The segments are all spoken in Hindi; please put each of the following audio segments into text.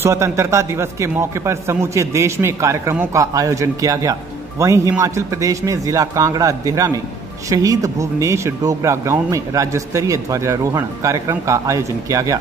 स्वतंत्रता दिवस के मौके पर समूचे देश में कार्यक्रमों का आयोजन किया गया। वहीं हिमाचल प्रदेश में जिला कांगड़ा देहरा में शहीद भुवनेश डोगरा ग्राउंड में राज्य स्तरीय ध्वजारोहण कार्यक्रम का आयोजन किया गया।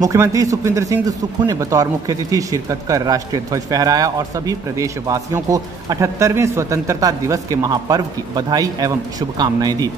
मुख्यमंत्री सुखविंदर सिंह सुक्खू ने बतौर मुख्य अतिथि शिरकत कर राष्ट्रीय ध्वज फहराया और सभी प्रदेश वासियों को अठहत्तरवें स्वतंत्रता दिवस के महापर्व की बधाई एवं शुभकामनाएँ दी।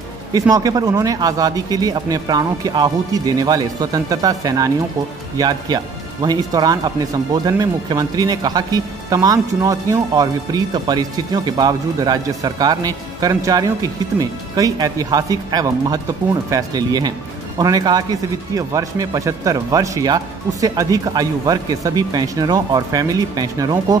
इस मौके पर उन्होंने आज़ादी के लिए अपने प्राणों की आहुति देने वाले स्वतंत्रता सेनानियों को याद किया। वहीं इस दौरान अपने संबोधन में मुख्यमंत्री ने कहा कि तमाम चुनौतियों और विपरीत परिस्थितियों के बावजूद राज्य सरकार ने कर्मचारियों के हित में कई ऐतिहासिक एवं महत्वपूर्ण फैसले लिए हैं। उन्होंने कहा कि इस वित्तीय वर्ष में पचहत्तर वर्ष या उससे अधिक आयु वर्ग के सभी पेंशनरों और फैमिली पेंशनरों को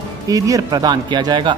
एरियर प्रदान किया जाएगा।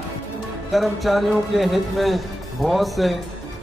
कर्मचारियों के हित में बहुत से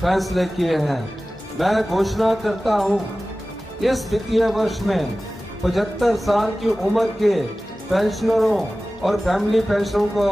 फैसले किए हैं। मैं घोषणा करता हूँ, इस वित्तीय वर्ष में पचहत्तर साल की उम्र के पेंशनरों और फैमिली पेंशनरों को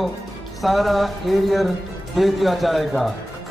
सारा एरियर दे दिया जाएगा।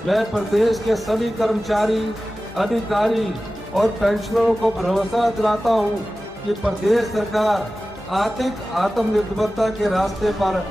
मैं प्रदेश के सभी कर्मचारी, अधिकारी और पेंशनरों को भरोसा दिलाता हूँ कि प्रदेश सरकार आर्थिक आत्मनिर्भरता के रास्ते पर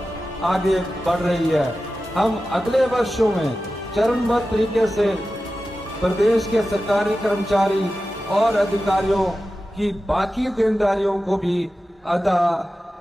आगे बढ़ रही है। हम अगले वर्षों में चरणबद्ध तरीके से प्रदेश के सरकारी कर्मचारी और अधिकारियों की बाकी देनदारियों को भी अदा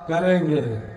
करेंगे।